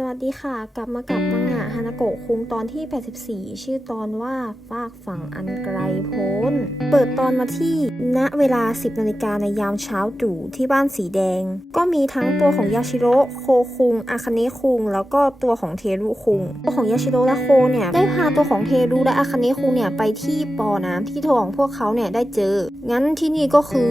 สวัสดีค่ะ กลับมากับมังงะฮานาโกะคุงตอนที่ 84 ชื่อตอนว่าฟากฝั่งอันไกลโพ้น เปิดตอนมาที่ณเวลา 10นาฬิกาในยามเช้าตรู่ที่บ้านสีแดง ก็มีทั้งตัวของยาชิโร่โคคุงอาคาเนะคุง แล้วก็ตัวของเทรุคุง ตัวของยาชิโร่และโคเนี่ย ได้พาตัวของเทรุและอาคาเนะคุงเนี่ยไปที่ปอน้ำที่ตัวของพวกเขาเนี่ยได้เจอ งั้นที่นี่ก็คือ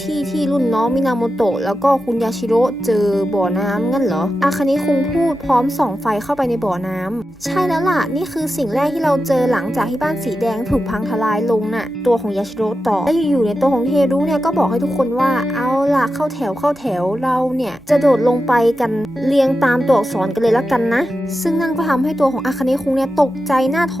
ที่ที่รุ่นน้องมินาโมโตะแล้วก็คุณยาชิโร่เจอบ่อน้ำงั้นเหรออาคาเนะคุงพูดพร้อมส่องไฟเข้าไปในบ่อน้ำใช่แล้วล่ะ นี่คือสิ่งแรกที่เราเจอหลังจากที่บ้านสีแดงถูกพังทลายลงน่ะ ตัวของยาชิโร่ต่อและอยู่ๆเนี่ยตัวของเทรุเนี่ยก็บอกให้ทุกคนว่าเอาล่ะเข้าแถวเข้าแถวเราเนี่ยจะโดดลงไปกันเรียงตามตัวอักษรกันเลยละกันนะ ซึ่งนั่นก็ทำให้ตัวของอาคาเนคุงเนี่ยตกใจหน้าถ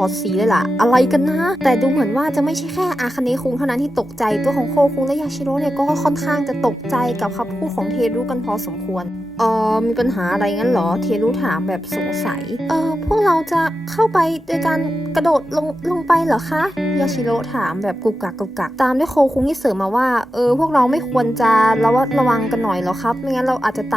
อดสีเลยล่ะ อะไรกันนะ แต่ดูเหมือนว่าจะไม่ใช่แค่อาคาเนคุงเท่านั้นที่ตกใจตัวของโคคุงและยาชิโร่เนี่ยก็ค่อนข้างจะตกใจกับคำพูดของเทรุกันพอสมควร ออมีปัญหาอะไรงั้นเหรอ เทรุถามแบบสงสัย เออพวกเราจะเข้าไปโดยการกระโดดลงลงไปเหรอคะ ยาชิโร่ถามแบบกุกกักกุกกักตามด้วยโคคุงที่เสริมมาว่า เออ พวกเราไม่ควรจะระวัดระวังกันหน่อยหรอครับ ไม่งั้นเราอาจจะต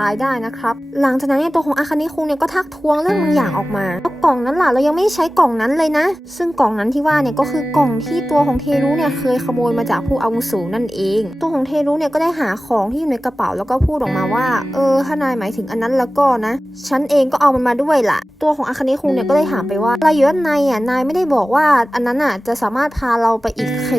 ายได้นะครับ หลังจากนั้นเนี่ยตัวของอาคานะคุงเนี่ยก็ทักท้วงเรื่องบางอย่างออกมาแล้วกล่องนั้นล่ะเรายังไม่ใช้กล่องนั้นเลยนะ ซึ่งกล่องนั้นที่ว่าเนี่ยก็คือกล่องที่ตัวของเทรุเนี่ยเคยขโมยมาจากผู้อาวุโสนั่นเอง ตัวของเทรุเนี่ยก็ได้หาของที่อยู่ในกระเป๋าแล้วก็พูดออกมาว่า เออถ้านายหมายถึงอันนั้นแล้วก็นะ ฉันเองก็เอามันมาด้วยล่ะ ตัวของอาคาเนะคุงเนี่ยก็ได้ถามไปว่าเราอยู่ด้านในอะนายไม่ได้บอกว่าอันนั้นอะจะสามารถพาเราไปอีกเข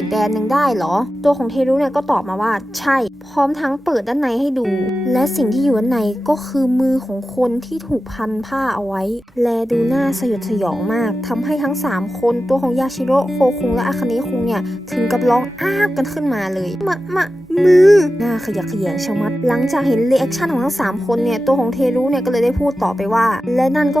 ตแดนหนึ่งได้เหรอ ตัวของเทรุเนี่ยก็ตอบมาว่าใช่ พร้อมทั้งเปิดด้านในให้ดู และสิ่งที่อยู่ด้านในก็คือมือของคนที่ถูกพันผ้าเอาไว้ แลดูหน้าสยดสยองมากทำให้ทั้ง 3 คนตัวของยาชิโร่โคคุงและอาคาเนะคุงเนี่ยถึงกับร้องอ้ากกันขึ้นมาเลยมามา มือ หน้าขยักขยงชะมัด หลังจากเห็นรีแอคชั่นของทั้ง 3 คนเนี่ย ตัวของเทรุเนี่ยก็เลยได้พูดต่อไปว่า และนั่นก็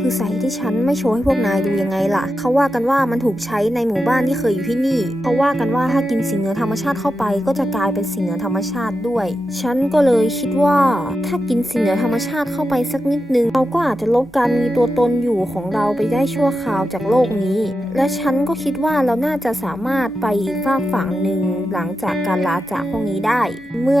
คือสาเหตุที่ฉันไม่โชว์ให้พวกนายดูยังไงล่ะ เขาว่ากันว่ามันถูกใช้ในหมู่บ้านที่เคยอยู่ที่นี่ เขาว่ากันว่าถ้ากินสิ่งเหนือธรรมชาติเข้าไป ก็จะกลายเป็นสิ่งเหนือธรรมชาติด้วย ฉันก็เลยคิดว่าถ้ากินสิ่งเหนือธรรมชาติเข้าไปสักนิดนึง เราก็อาจจะลบการมีตัวตนอยู่ของเราไปได้ชั่วคราวจากโลกนี้ และฉันก็คิดว่าเราน่าจะสามารถไปอีกฝากฝั่งหนึ่งหลังจากการลาจากพวกนี้ได้เมื่อ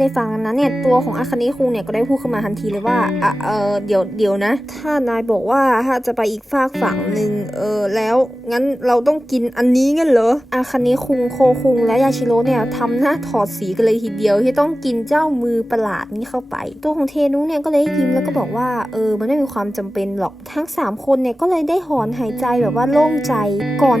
ได้ฟังนั้นเนี่ยตัวของอาคาเนะคุงเนี่ยก็ได้พูดขึ้นมาทันทีเลยว่าเออเดี๋ยวเดี๋ยวนะ ถ้านายบอกว่าถ้าจะไปอีกฝากฝั่งหนึ่งเออแล้วงั้นเราต้องกินอันนี้งั้นเหรออาคาเนะคุงโคคุงและยาชิโร่เนี่ยทำหน้าถอดสีกันเลยทีเดียวที่ต้องกินเจ้ามือประหลาดนี้เข้าไป ตัวของเทนุเนี่ยก็เลยยิ้มแล้วก็บอกว่าเออมันไม่มีความจำเป็นหรอกทั้งสามคนเนี่ยก็เลยได้หอนหายใจแบบว่าโล่งใจ ก่อน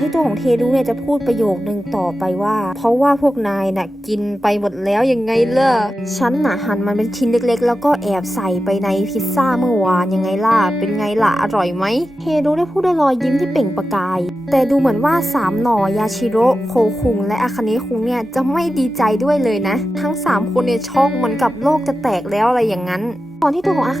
ที่ตัวของเทนุเนี่ยจะพูดประโยคนึงต่อไปว่า เพราะว่าพวกนายน่ะกินไปหมดแล้วยังังไงล่ะ ฉันน่ะหั่นมันเป็นชิ้นเล็กๆ แล้วก็แอบใส่ไปในพิซซ่าเมื่อวานยังไงล่ะ เป็นไงล่ะ อร่อยไหม เฮรุได้พูดด้วยรอยยิ้มที่เปล่งประกาย แต่ดูเหมือนว่าสามหน่อยาชิโร่โคคุง และอาคาเนะคุงเนี่ยจะไม่ดีใจด้วยเลยนะ ทั้ง 3 คนเนี่ยช็อกเหมือนกับโลกจะแตกแล้วอะไรอย่างนั้น ตอนที่ตัวของอาค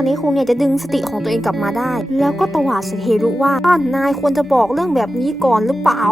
าเนะคุงเนี่ยจะดึงสติของตัวเองกลับมาได้ แล้วก็ตวาดสเฮรุว่าอ้าวนายควรจะบอกเรื่องแบบนี้ก่อนหรือเปล่า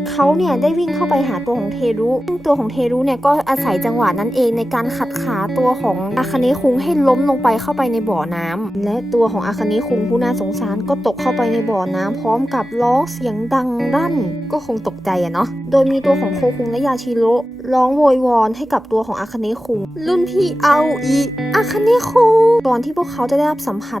เขาเนี่ยได้วิ่งเข้าไปหาตัวของเทรุซึ่งตัวของเทรุเนี่ยก็อาศัยจังหวะนั้นเองในการขัดขาตัวของอาคาเนะคุงให้ล้มลงไปเข้าไปในบ่อน้ำและตัวของอาคาเนะคุงผู้น่าสงสารก็ตกเข้าไปในบ่อน้ำพร้อมกับร้องเสียงดังรั่น ก็คงตกใจอะเนาะโดยมีตัวของโคคุงและยาชิโร่ร้องโวยวอนให้กับตัวของอาคาเนะคุงรุ่นพี่เอาอีอาคาเนะคุงก่อนที่พวกเขาจะได้รับสัมผัส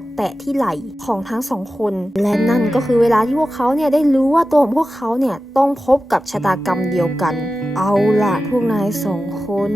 แตะที่ไหล่ของทั้งสองคน และนั่นก็คือเวลาที่พวกเขาเนี่ยได้รู้ว่าตัวของพวกเขาเนี่ยต้องพบกับชะตากรรมเดียวกัน เอาล่ะพวกนายสองคน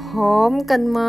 พร้อมกันไหม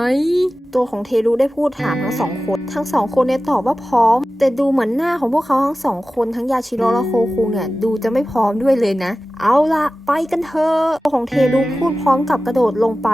ตัวของเทรุได้พูดถามทั้งสองคน ทั้งสองคนเนี่ยตอบว่าพร้อม แต่ดูเหมือนหน้าของพวกเขาทั้งสองคนทั้งยาชิโร่และโคคุงเนี่ยดูจะไม่พร้อมด้วยเลยนะ เอาละไปกันเถอะตัวของเทรุพูดพร้อมกับกระโดดลงไป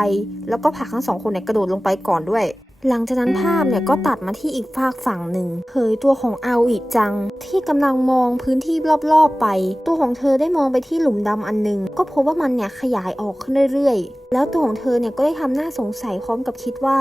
แล้วก็ผลักทั้งสองคนเนี่ยกระโดดลงไปก่อนด้วย หลังจากนั้นภาพเนี่ยก็ตัดมาที่อีกฝากฝั่งหนึ่งเผยตัวของอาอิจัง ที่กำลังมองพื้นที่รอบๆไป ตัวของเธอได้มองไปที่หลุมดำอันหนึ่งก็พบว่ามันเนี่ยขยายออกขึ้นเรื่อยๆ แล้วตัวของเธอเนี่ยก็ได้ทำหน้าสงสัยพร้อมกับคิดว่า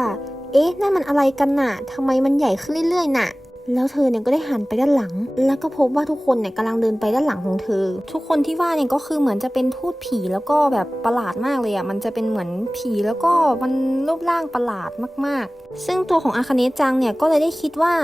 เอ๊ะนั่นมันอะไรกันน่ะทำไมมันใหญ่ขึ้นเรื่อยๆน่ะ แล้วเธอเนี่ยก็ได้หันไปด้านหลัง แล้วก็พบว่าทุกคนเนี่ยกำลังเดินไปด้านหลังของเธอ ทุกคนที่ว่าเนี่ยก็คือเหมือนจะเป็นทูตผีแล้วก็แบบประหลาดมากเลยอะ่ะมันจะเป็นเหมือนผีแล้วก็มันรูปร่างประหลาดมากๆ ซึ่งตัวของอาคาเนจังเนี่ยก็เลยได้คิดว่า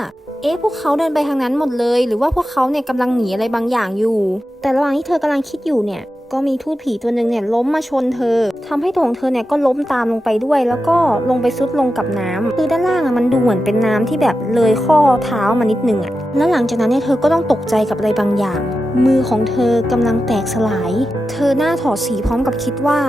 เอ๊ะพวกเขาเดินไปทางนั้นหมดเลย หรือว่าพวกเขาเนี่ยกำลังหนีอะไรบางอย่างอยู่ แต่ระหว่างที่เธอกำลังคิดอยู่เนี่ย ก็มีทูตผีตัวหนึ่งเนี่ยล้มมาชนเธอทำให้ตัวของเธอเนี่ยก็ล้มตามลงไปด้วย แล้วก็ลงไปซุดลงกับน้ำคือด้านล่างอะมันดูเหมือนเป็นน้ำที่แบบเลยข้อเท้ามานิดนึงอะแล้วหลังจากนั้นเนี่ยเธอก็ต้องตกใจกับอะไรบางอย่าง มือของเธอกำลังแตกสลาย เธอหน้าถอดสีพร้อมกับคิดว่า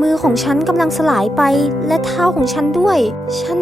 มือของฉันกำลังสลายไปและเท้าของฉันด้วย ฉัน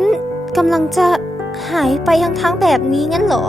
กำลังจะหายไปทางทางแบบนี้งั้นเหรอ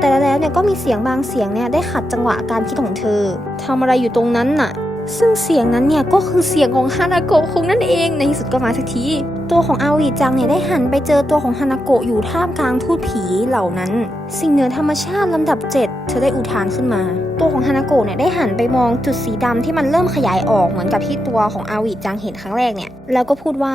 แต่แล้วเนี่ยก็มีเสียงบางเสียงเนี่ยได้ขัดจังหวะการคิดของเธอทำอะไรอยู่ตรงนั้นน่ะ ซึ่งเสียงนั้นเนี่ยก็คือเสียงของฮานาโกะคงนั่นเองในที่สุดก็มาสักที ตัวของอาวีจังเนี่ยได้หันไปเจอตัวของฮานาโกะอยู่ท่ามกลางทูตผีเหล่านั้น สิ่งเหนือธรรมชาติลำดับ 7 เธอได้อุทานขึ้นมา ตัวของฮานาโกะเนี่ยได้หันไปมองจุดสีดำที่มันเริ่มขยายออกเหมือนกับที่ตัวของอาวีจังเห็นครั้งแรกเนี่ยแล้วก็พูดว่า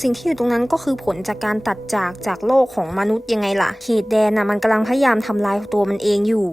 สิ่งที่อยู่ตรงนั้นก็คือผลจากการตัดจากจากโลกของมนุษย์ยังไงล่ะเขตแดนน่ะมันกำลังพยายามทำลายตัวมันเองอยู่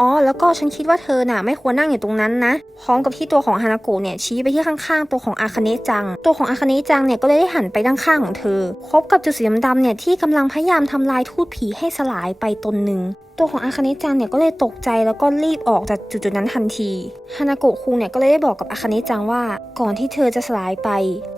อ๋อแล้วก็ฉันคิดว่าเธอน่ะไม่ควรนั่งอยู่ตรงนั้นนะ พร้อมกับที่ตัวของฮานาโกะเนี่ยชี้ไปที่ข้างๆ ตัวของอาคาเนะจัง ตัวของอาคาเนะจังเนี่ยก็เลยได้หันไปด้านข้างของเธอพบกับจุดสีดำๆเนี่ยที่กำลังพยายามทำลายทูตผีให้สลายไปตนหนึ่งตัวของอาคาเนะจังเนี่ยก็เลยตกใจแล้วก็รีบออกจากจุดๆนั้นทันทีฮานาโกะคุงเนี่ยก็เลยได้บอกกับอาคาเนะจังว่า ก่อนที่เธอจะสลายไป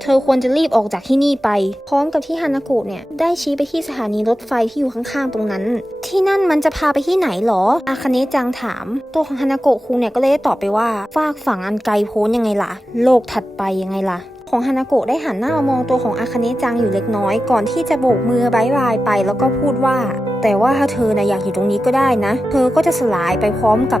เธอควรจะรีบออกจากที่นี่ไป พร้อมกับที่ฮานาโกะเนี่ยได้ชี้ไปที่สถานีรถไฟที่อยู่ข้างๆตรงนั้น ที่นั่นมันจะพาไปที่ไหนหรออาคาเนะจังถาม ตัวของฮานาโกะคุงเนี่ยก็เลยได้ตอบไปว่าฝาากฝั่งอันไกลโพ้นยังไงล่ะ โลกถัดไปยังไงล่ะ ของฮานาโกะได้หันหน้ามามองตัวของอาคาเนะจังอยู่เล็กน้อยก่อนที่จะโบกมือบายบายไปแล้วก็พูดว่า แต่ว่าถ้าเธอนะอยากอยู่ตรงนี้ก็ได้นะ เธอก็จะสลายไปพร้อมกับ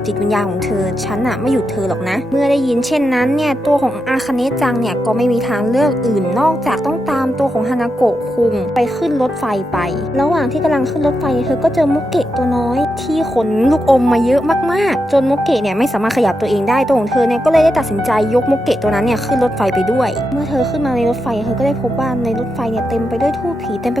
จิตวิญญาณของเธอ ฉันน่ะไม่หยุดเธอหรอกนะ เมื่อได้ยินเช่นนั้นเนี่ยตัวของอาคาเนะจังเนี่ยก็ไม่มีทางเลือกอื่นนอกจากต้องตามตัวของฮานาโกะคุงไปขึ้นรถไฟไป ระหว่างที่กำลังขึ้นรถไฟเธอก็เจอมุกเกะตัวน้อย ที่ขนลูกอมมาเยอะมากๆ จนมุกเกะเนี่ยไม่สามารถขยับตัวเองได้ตัวของเธอเนี่ยก็เลยได้ตัดสินใจยกมุกเกะตัวนั้นเนี่ยขึ้นรถไฟไปด้วย เมื่อเธอขึ้นมาในรถไฟเธอก็ได้พบว่าในรถไฟเนี่ยเต็มไปด้วยทูผีเต็มไป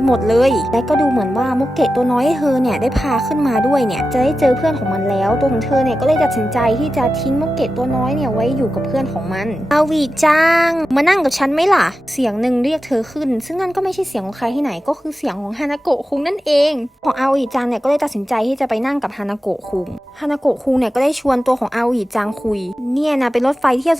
หมดเลย และก็ดูเหมือนว่ามุกเกะตัวน้อยเธอเนี่ยได้พาขึ้นมาด้วยเนี่ยจะได้เจอเพื่อนของมันแล้วตัวของเธอเนี่ยก็เลยตัดสินใจที่จะทิ้งมุกเกะตัวน้อยเนี่ยไว้อยู่กับเพื่อนของมันอาวีจังมานั่งกับฉันไหมล่ะ เสียงหนึ่งเรียกเธอขึ้น ซึ่งนั่นก็ไม่ใช่เสียงของใครที่ไหนก็คือเสียงของฮานาโกะคุงนั่นเอง ของอาวีจังเนี่ยก็เลยตัดสินใจที่จะไปนั่งกับฮานาโกะคุงฮานาโกะคุงเนี่ยก็ได้ชวนตัวของอาวีจังคุย เนี่ยนะเป็นรถไฟเที่ยว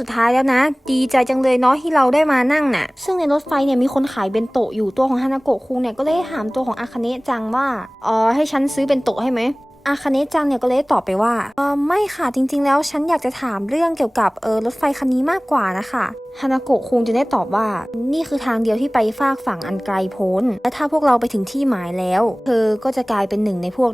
สุดท้ายแล้วนะ ดีใจจังเลยเนาะที่เราได้มานั่งน่ะ ซึ่งในรถไฟเนี่ยมีคนขายเบนโตะอยู่ตัวของฮานาโกะคุงเนี่ยก็เลยถามตัวของอาคาเนะจังว่าอ๋อให้ฉันซื้อเป็นโต๊ะให้ไหมอาคาเนะจังเนี่ยก็เลยตอบไปว่าเออไม่ค่ะจริงๆแล้วฉันอยากจะถามเรื่องเกี่ยวกับเออรถไฟคันนี้มากกว่านะคะ ฮานาโกะคงจะได้ตอบว่า นี่คือทางเดียวที่ไปฝากฝั่งอันไกลโพ้น และถ้าพวกเราไปถึงที่หมายแล้ว เธอก็จะกลายเป็นหนึ่งในพวก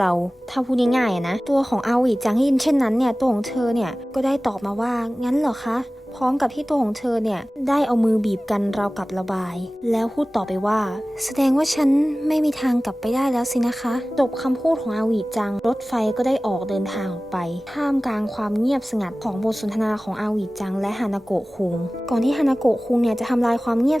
เรา ถ้าพูดง่ายๆนะ ตัวของอาวีจังยินเช่นนั้นเนี่ย ตัวของเธอเนี่ยก็ได้ตอบมาว่า งั้นเหรอคะพร้อมกับที่ตัวของเธอเนี่ย ได้เอามือบีบกันราวกับระบาย แล้วพูดต่อไปว่า แสดงว่าฉันไม่มีทางกลับไปได้แล้วสินะคะ จบคำพูดของอาวีจัง รถไฟก็ได้ออกเดินทางออกไป ท่ามกลางความเงียบสงัดของบทสนทนาของอาวีจังและฮานาโกะคุงก่อนที่ฮานาโกะคุงเนี่ยจะทำลายความเงียบ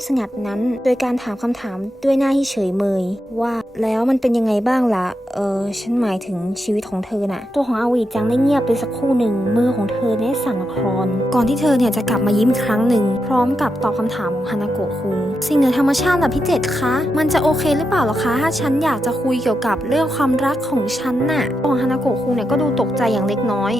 สงัดนั้น โดยการถามคำถามด้วยหน้าที่เฉยเมย ว่าแล้วมันเป็นยังไงบ้างล่ะ เออฉันหมายถึงชีวิตของเธอน่ะ ตัวของอาวีจังได้เงียบไปสักครู่หนึ่งมือของเธอได้สั่นคลอน ก่อนที่เธอเนี่ยจะกลับมายิ้มอีกครั้งหนึ่งพร้อมกับตอบคำถามของฮานาโกะคุงสิ่งเหนือธรรมชาติแบบที่เจ็ดคะมันจะโอเคหรือเปล่าหรอคะถ้าฉันอยากจะคุยเกี่ยวกับเรื่องความรักของฉันน่ะตัวของฮานาโกะคุงเนี่ยก็ดูตกใจอย่างเล็กน้อย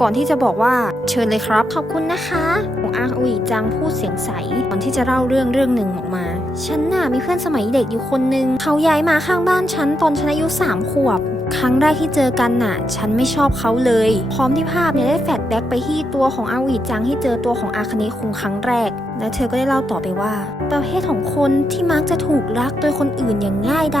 ก่อนที่จะบอกว่าเชิญเลยครับ ขอบคุณนะคะของอาวีจังพูดเสียงใสก่อนที่จะเล่าเรื่องเรื่องหนึ่งออกมา ฉันน่ะมีเพื่อนสมัยเด็กอยู่คนนึงเขาย้ายมาข้างบ้านฉันตอนฉันอายุสามขวบครั้งแรกที่เจอกันน่ะ ฉันไม่ชอบเขาเลย พร้อมที่ภาพเนี่ยได้แฟลชแบ็กไปที่ตัวของอาวีจังที่เจอตัวของอาคเนคุงครั้งแรก และเธอก็ได้เล่าต่อไปว่า ประเภทของคนที่มักจะถูกรักโดยคนอื่นอย่างง่ายด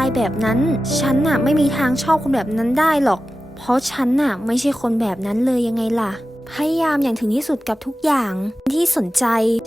ายแบบนั้น ฉันน่ะไม่มีทางชอบคนแบบนั้นได้หรอก เพราะฉันน่ะไม่ใช่คนแบบนั้นเลยยังไงล่ะ พยายามอย่างถึงที่สุดกับทุกอย่าง ที่สนใจ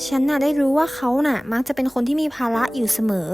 ฉันน่ะได้รู้ว่าเขาน่ะ มักจะเป็นคนที่มีภาระอยู่เสมอ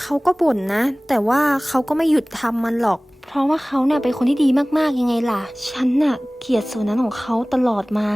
เขาก็บ่นนะ แต่ว่าเขาก็ไม่หยุดทำมันหรอก เพราะว่าเขาเนี่ยเป็นคนที่ดีมากๆยังไงล่ะ ฉันน่ะเกลียดส่วนนั้นของเขาตลอดมา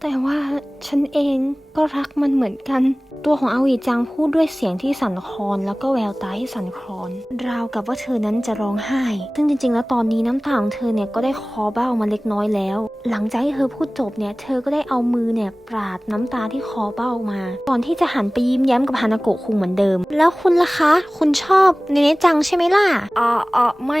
แต่ว่าฉันเองก็รักมันเหมือนกัน ตัวของอาวีจังพูดด้วยเสียงที่สั่นคลอน แล้วก็แววตาที่สั่นคลอน ราวกับว่าเธอนั้นจะร้องไห้ ซึ่งจริงๆ แล้วตอนนี้น้ำตาของเธอเนี่ยก็ได้คอเบ้ามาเล็กน้อยแล้ว หลังจากที่เธอพูดจบเนี่ยเธอก็ได้เอามือเนี่ยปราดน้ำตาที่คอเบ้ามา ก่อนที่จะหันไปยิ้มแย้มกับฮานาโกะคุงเหมือนเดิม แล้วคุณล่ะคะ คุณชอบเนเนจังใช่ไหมล่ะอ๋ออ๋อไม่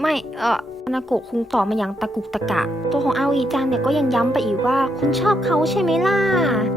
ไม่เออ นาโกะคุงตอบมาอย่างตะกุกตะกะ ตัวของอาอีจังเนี่ยก็ยังย้ำไปอีกว่า คุณชอบเขาใช่ไหมล่ะ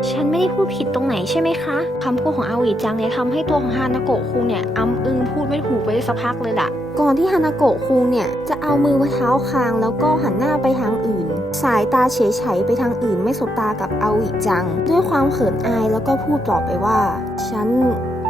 ฉันไม่ได้พูดผิดตรงไหนใช่ไหมคะคำพูดของอาอีจังเนี่ยทำให้ตัวของฮานาโกะคุงเนี่ยอำอึงพูดไม่ถูกไปได้สักพักเลยล่ะก่อนที่ฮานาโกะคุงเนี่ย จะเอามือมาเท้าคางแล้วก็หันหน้าไปทางอื่น สายตาเฉยๆไปทางอื่นไม่สบตากับอาอีจัง ด้วยความเขินอายแล้วก็พูดต่อไปว่า ฉัน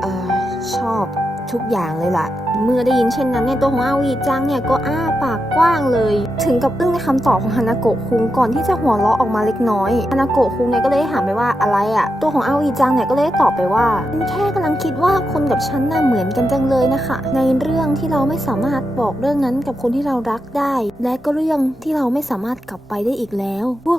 เอ่อ ชอบทุกอย่างเลยล่ะ เมื่อได้ยินเช่นนั้นเนี่ยตัวของอาวีจังเนี่ยก็อ้าปา กว้างเลย ถึงกับอึ้งในคำตอบของฮานาโกะคุงก่อนที่จะหัวเราะออกมาเล็กน้อยฮานาโกะคุงเนี่ยก็เลยถามไปว่าอะไรอะ่ะ ตัวของอาวีจังเนี่ยก็เลยตอบไปว่าฉันแค่กำลังคิดว่าคนกับฉันน่ะเหมือนกันจังเลยนะคะ ในเรื่องที่เราไม่สามารถบอกเรื่องนั้นกับคนที่เรารักได้ และก็เรื่องที่เราไม่สามารถกลับไปได้อีกแล้ว พว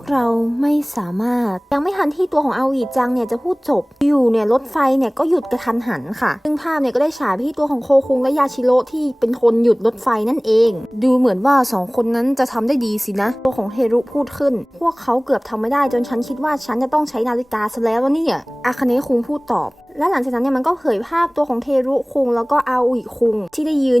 กเราไม่สามารถ ยังไม่ทันที่ตัวของอาวีจังเนี่ยจะพูดจบอยู่เนี่ยรถไฟเนี่ยก็หยุดกระทันหันค่ะ ซึ่งภาพเนี่ยก็ได้ฉายไปที่ตัวของโคคุงและยาชิโร่ที่เป็นคนหยุดรถไฟนั่นเอง ดูเหมือนว่าสองคนนั้นจะทำได้ดีสินะ ตัวของเฮรุพูดขึ้น พวกเขาเกือบทำไม่ได้จนฉันคิดว่าฉันจะต้องใช้นาฬิกาซะแล้วเนี่ยอาคาเนะคุงพูดตอบ และหลังจากนั้นเนี่ยมันก็เผยภาพตัวของเทรุคุงแล้วก็อาอุอิคุง ที่ได้ยืน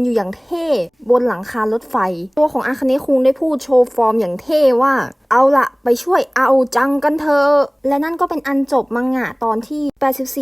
อยู่อย่างเท่บนหลังคารถไฟ ตัวของอาคาเนะคุงได้พูดโชว์ฟอร์มอย่างเท่ว่าเอาละไปช่วยอาอุจังกันเถอะและนั่นก็เป็นอันจบมังงะตอนที่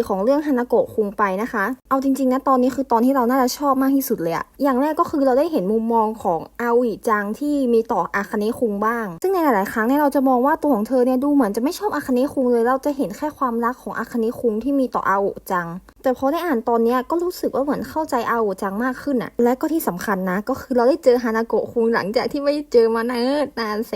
84 ของเรื่องฮานาโกะคุงไปนะคะ เอาจริงๆนะตอนนี้คือตอนที่เราน่าจะชอบมากที่สุดเลยอะอย่างแรกก็คือเราได้เห็นมุมมองของอาอุอิจังที่มีต่ออาคาเนะคุงบ้าง ซึ่งในหลายๆครั้งเนี่ยเราจะมองว่าตัวของเธอเนี่ยดูเหมือนจะไม่ชอบอาคาเนะคุงเลยเราจะเห็นแค่ความรักของอาคาเนะคุงที่มีต่ออาอุจัง แต่พอได้อ่านตอนเนี้ยก็รู้สึกว่าเหมือนเข้าใจอาโอจังมากขึ้นอะและก็ที่สำคัญนะ ก็คือเราได้เจอฮานาโกะคุงหลังจากที่ไม่ได้เจอมาเนิ่นนานแส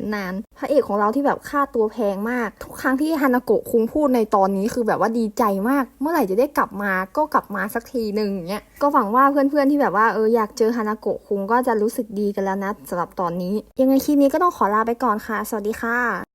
นนานพระเอกของเราที่แบบค่าตัวแพงมาก ทุกครั้งที่ฮานาโกะคุงพูดในตอนนี้คือแบบว่าดีใจมาก เมื่อไหร่จะได้กลับมาก็กลับมาสักทีหนึ่งเงี้ยก็หวังว่าเพื่อนๆที่แบบว่าเอออยากเจอฮานาโกะคุงก็จะรู้สึกดีกันแล้วนะสำหรับตอนนี้ ยังไงคลิปนี้ก็ต้องขอลาไปก่อนค่ะ สวัสดีค่ะ